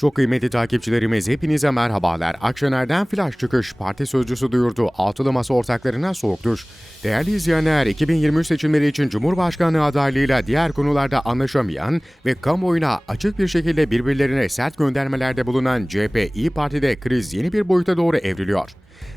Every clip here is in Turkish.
Çok kıymetli takipçilerimiz hepinize merhabalar. Akşener'den flash çıkış parti sözcüsü duyurdu. Altılı masa ortaklarına soğuk duş. Değerli izleyenler 2023 seçimleri için Cumhurbaşkanlığı adaylığıyla diğer konularda anlaşamayan ve kamuoyuna açık bir şekilde birbirlerine sert göndermelerde bulunan CHP İyi Parti'de kriz yeni bir boyuta doğru evriliyor.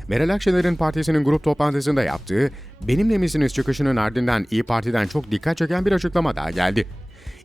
Meral Akşener'in partisinin grup toplantısında yaptığı benimle misiniz çıkışının ardından İyi Parti'den çok dikkat çeken bir açıklama daha geldi.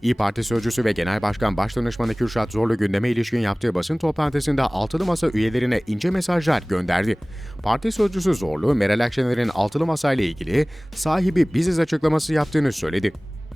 İyi Parti Sözcüsü ve Genel Başkan Başdanışmanı Kürşat Zorlu gündeme ilişkin yaptığı basın toplantısında altılı masa üyelerine ince mesajlar gönderdi. Parti Sözcüsü Zorlu, Meral Akşener'in altılı masa ile ilgili sahibi biziz açıklaması yaptığını söyledi.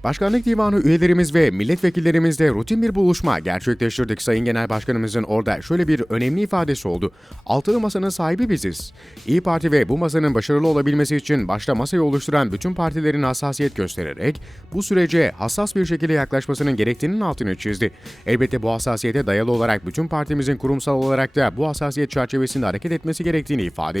Başkanlık Divanı üyelerimiz ve milletvekillerimizle rutin bir buluşma gerçekleştirdik. Sayın Genel Başkanımızın orada şöyle bir önemli ifadesi oldu. Altılı masanın sahibi biziz. İyi Parti ve bu masanın başarılı olabilmesi için başta masayı oluşturan bütün partilerin hassasiyet göstererek bu sürece hassas bir şekilde yaklaşmasının gerektiğinin altını çizdi. Elbette bu hassasiyete dayalı olarak bütün partimizin kurumsal olarak da bu hassasiyet çerçevesinde hareket etmesi gerektiğini ifade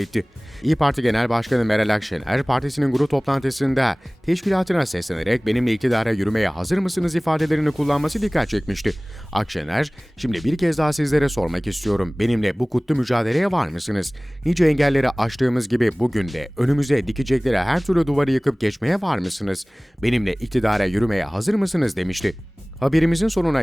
etti. İyi Parti Genel Başkanı Meral Akşener, partisinin grup toplantısında teşkilatına seslenerek benimle iktidara yürümeye hazır mısınız ifadelerini kullanması dikkat çekmişti. Akşener, şimdi bir kez daha sizlere sormak istiyorum. Benimle bu kutlu mücadeleye var mısınız? Nice engelleri aştığımız gibi bugün de önümüze dikecekleri her türlü duvarı yıkıp geçmeye var mısınız? Benimle iktidara yürümeye hazır mısınız demişti. Haberimizin sonuna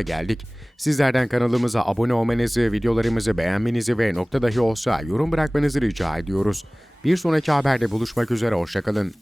geldik. Sizlerden kanalımıza abone olmanızı, videolarımızı beğenmenizi ve nokta dahi olsa yorum bırakmanızı rica ediyoruz. Bir sonraki haberde buluşmak üzere, hoşçakalın.